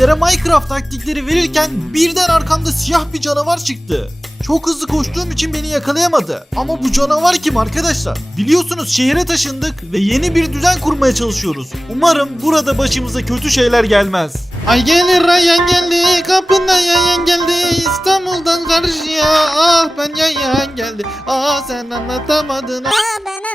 Sizlere Minecraft taktikleri verirken birden arkamda siyah bir canavar çıktı. Çok hızlı koştuğum için beni yakalayamadı. Ama bu canavar kim arkadaşlar? Biliyorsunuz şehre taşındık ve yeni bir düzen kurmaya çalışıyoruz. Umarım burada başımıza kötü şeyler gelmez. Ay gelir Rayyan geldi, kapından yayan geldi, İstanbul'dan karşıya, ah ben yayan geldi, ah sen anlatamadın. Aa, ben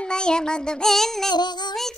anlayamadım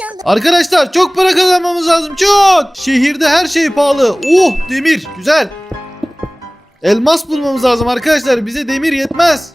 çaldı. Arkadaşlar çok para kazanmamız lazım çok. Şehirde her şey pahalı. Oh demir güzel. Elmas bulmamız lazım arkadaşlar. Bize demir yetmez.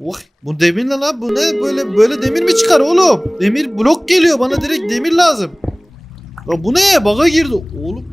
Oh, bu demir ne lan? Bu ne? Böyle böyle demir mi çıkar oğlum? Demir blok geliyor bana direkt demir lazım. Ya bu ne? Baga girdi. Oğlum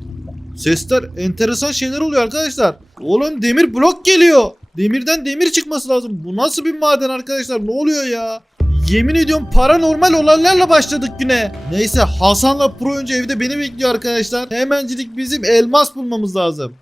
sesler enteresan şeyler oluyor arkadaşlar. Oğlum demir blok geliyor. Demirden demir çıkması lazım. Bu nasıl bir maden arkadaşlar? Ne oluyor ya? Yemin ediyorum paranormal olaylarla başladık güne. Neyse Hasan'la Pro önce evde beni bekliyor arkadaşlar. Hemencilik bizim elmas bulmamız lazım.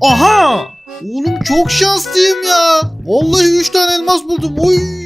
Aha! Oğlum çok şanslıyım ya. Vallahi 3 tane elmas buldum. Oy!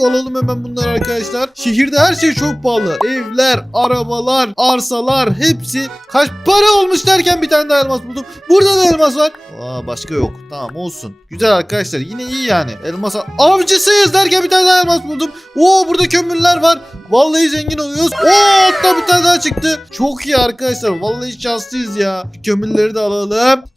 Alalım hemen bunları arkadaşlar. Şehirde her şey çok pahalı. Evler, arabalar, arsalar hepsi kaç para olmuş derken bir tane daha elmas buldum. Burada da elmas var. Aa başka yok. Tamam olsun. Güzel arkadaşlar. Yine iyi yani. Elmas avcısıyız derken bir tane daha elmas buldum. Oo burada kömürler var. Vallahi zengin oluyoruz. Oo hatta bir tane daha çıktı. Çok iyi arkadaşlar. Vallahi şanslıyız ya. Kömürleri de alalım.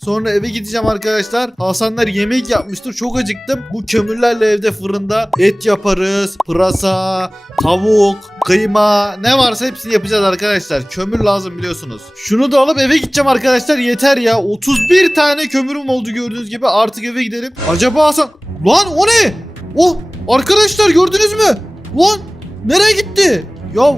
Sonra eve gideceğim arkadaşlar. Hasanlar yemek yapmıştır. Çok acıktım. Bu kömürlerle evde fırında et yaparız. Pırasa, tavuk, kıyma ne varsa hepsini yapacağız arkadaşlar. Kömür lazım biliyorsunuz. Şunu da alıp eve gideceğim arkadaşlar. Yeter ya. 31 tane kömürüm oldu gördüğünüz gibi. Artık eve gidelim. Acaba Hasan... Lan o ne? Oh arkadaşlar gördünüz mü? Lan nereye gitti? Ya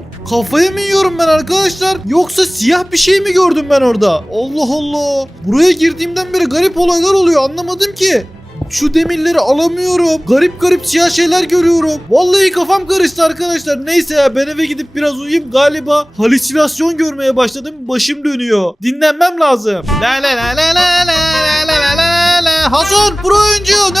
kafayı mı yiyorum ben arkadaşlar? Yoksa siyah bir şey mi gördüm ben orada? Allah Allah. Buraya girdiğimden beri garip olaylar oluyor anlamadım ki. Şu demirleri alamıyorum. Garip garip siyah şeyler görüyorum. Vallahi kafam karıştı arkadaşlar. Neyse ya ben eve gidip biraz uyuyayım. Galiba halüsinasyon görmeye başladım. Başım dönüyor. Dinlenmem lazım. La la la la la la la la la la. Hasan pro oyuncu ne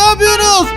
yapıyorsunuz?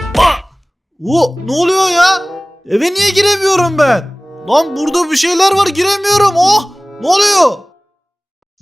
O ne oluyor ya? Eve niye giremiyorum ben? Lan burada bir şeyler var giremiyorum. Oh! Ne oluyor?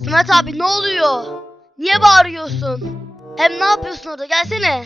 Samet abi ne oluyor? Niye bağırıyorsun? Hem ne yapıyorsun orada gelsene.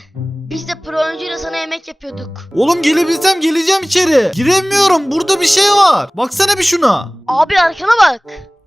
Biz de pro oyuncuyla sana yemek yapıyorduk. Oğlum gelebilsem geleceğim içeri. Giremiyorum. Burada bir şey var. Baksana bir şuna. Abi arkana bak.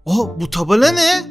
Aa bu tabela ne?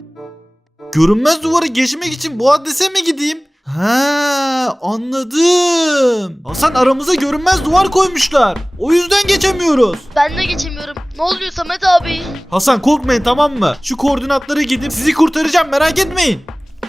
Görünmez duvarı geçmek için bu adrese mi gideyim? Ha anladım. Hasan aramıza görünmez duvar koymuşlar. O yüzden geçemiyoruz. Ben de geçemiyorum. Ne oluyor Samet abi? Hasan korkmayın tamam mı? Şu koordinatları gidip sizi kurtaracağım merak etmeyin.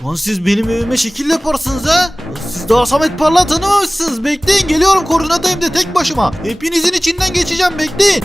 Lan siz benim evime şekil yaparsınız ha? Siz daha Samet Parlak tanımamışsınız. Bekleyin geliyorum koordinatayım de tek başıma. Hepinizin içinden geçeceğim bekleyin.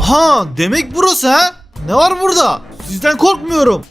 Aha demek burası ha? Ne var burada? Sizden korkmuyorum.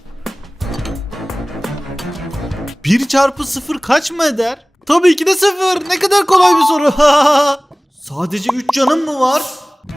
1 çarpı 0 kaç mı eder? Tabii ki de 0. Ne kadar kolay bir soru. Sadece 3 canım mı var?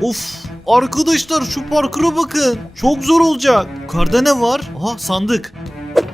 Of arkadaşlar şu parkura bakın. Çok zor olacak. Yukarıda ne var? Aha sandık.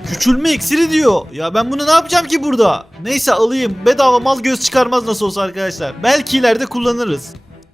Küçülme iksiri diyor. Ya ben bunu ne yapacağım ki burada? Neyse alayım. Bedava mal göz çıkarmaz nasıl olsa arkadaşlar. Belki ileride kullanırız.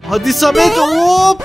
Hadi Samet hop.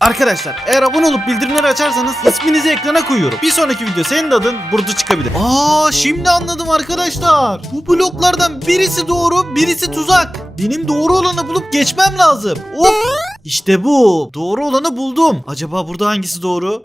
Arkadaşlar eğer abone olup bildirimleri açarsanız isminizi ekrana koyuyorum. Bir sonraki video senin adın burada çıkabilir. Aa şimdi anladım arkadaşlar. Bu bloklardan birisi doğru birisi tuzak. Benim doğru olanı bulup geçmem lazım. Hop. İşte bu. Doğru olanı buldum. Acaba burada hangisi doğru?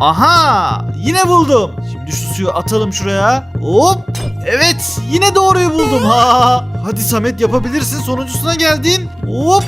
Aha! Yine buldum. Şimdi şu suyu atalım şuraya. Hop! Evet, yine doğruyu buldum. Ha! Hadi Samet yapabilirsin. Sonuncusuna geldin. Hop!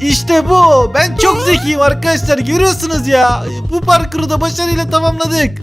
İşte bu. Ben çok zekiyim arkadaşlar. Görüyorsunuz ya. Bu parkuru da başarıyla tamamladık.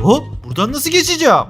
Hop! Buradan nasıl geçeceğim?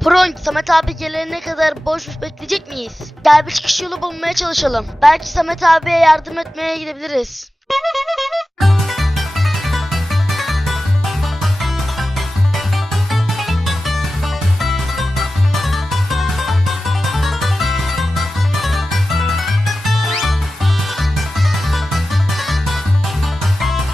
Pro Samet abi gelene kadar boş bekleyecek miyiz? Gel bir çıkış yolu bulmaya çalışalım. Belki Samet abiye yardım etmeye gidebiliriz.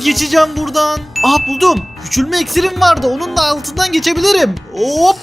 Nasıl geçeceğim buradan? Ah buldum. Küçülme iksirim vardı. Onunla altından geçebilirim. Hop.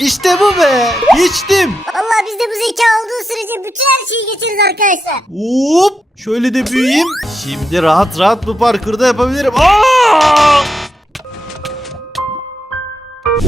İşte bu be. Geçtim. Vallahi bizde bu zeka olduğu sürece bütün her şeyi geçeriz arkadaşlar. Hop. Şöyle de büyüyeyim. Şimdi rahat rahat bu parkurda yapabilirim. Aa!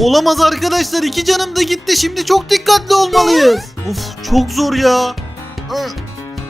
Olamaz arkadaşlar. iki canım da gitti. Şimdi çok dikkatli olmalıyız. Of çok zor ya.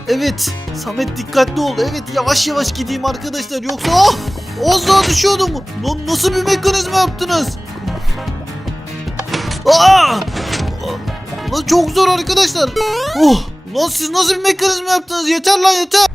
Evet. Samet dikkatli ol. Evet yavaş yavaş gideyim arkadaşlar. Yoksa ah! Az daha düşüyordum. Lan nasıl bir mekanizma yaptınız? Aa! Lan çok zor arkadaşlar. Oh! Lan siz nasıl bir mekanizma yaptınız? Yeter lan yeter.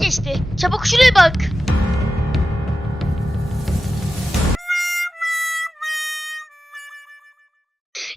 Geçti. Çabuk şuraya bak.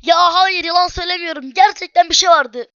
Ya hayır yalan söylemiyorum. Gerçekten bir şey vardı.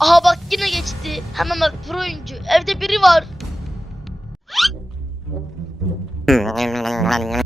Aha bak yine geçti. Hemen bak pro oyuncu. Evde biri var.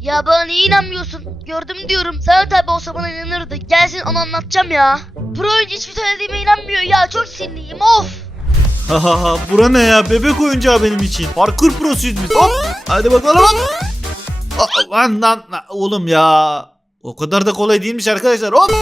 Ya bana niye inanmıyorsun? Gördüm diyorum. Sana tabi olsa bana inanırdı. Gelsin onu anlatacağım ya. Pro oyuncu hiçbir söylediğime inanmıyor ya. Çok sinirliyim of. Hahaha bura ne ya bebek oyuncağı benim için. Parkur prosuyuz biz. Hop. Hadi bakalım hop. Aa, Lan lan lan. oğlum ya. O kadar da kolay değilmiş arkadaşlar. Hop.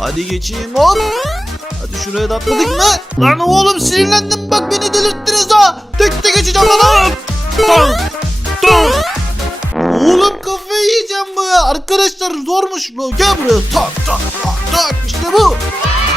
Hadi geçeyim hop. Hadi şuraya da atladık mı? Lan oğlum sinirlendim bak beni delirttiniz ha. Tek tek geçeceğim lan. Dum. Oğlum kafayı yiyeceğim bu ya. Arkadaşlar zormuş bu. Gel buraya. Tak tak tak tak. İşte bu.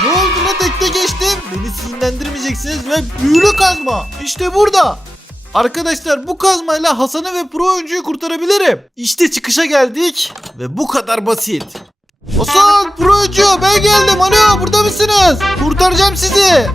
Ne oldu la tekte geçtim? Beni sinirlendirmeyeceksiniz ve büyülü kazma. İşte burada. Arkadaşlar bu kazmayla Hasan'ı ve pro oyuncuyu kurtarabilirim. İşte çıkışa geldik ve bu kadar basit. Hasan pro oyuncu ben geldim. Alo burada mısınız? Kurtaracağım sizi.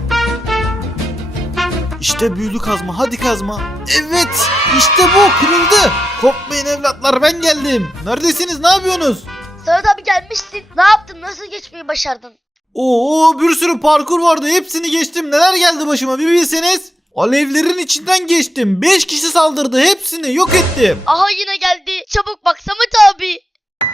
İşte büyülü kazma hadi kazma. Evet işte bu kırıldı. Korkmayın evlatlar ben geldim. Neredesiniz ne yapıyorsunuz? Serhat abi gelmişsin. Ne yaptın? Nasıl geçmeyi başardın? Oo bir sürü parkur vardı. Hepsini geçtim. Neler geldi başıma bir bilseniz. Alevlerin içinden geçtim. 5 kişi saldırdı. Hepsini yok ettim. Aha yine geldi. Çabuk bak Samet abi.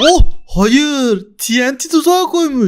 Oh hayır. TNT tuzağı koymuş.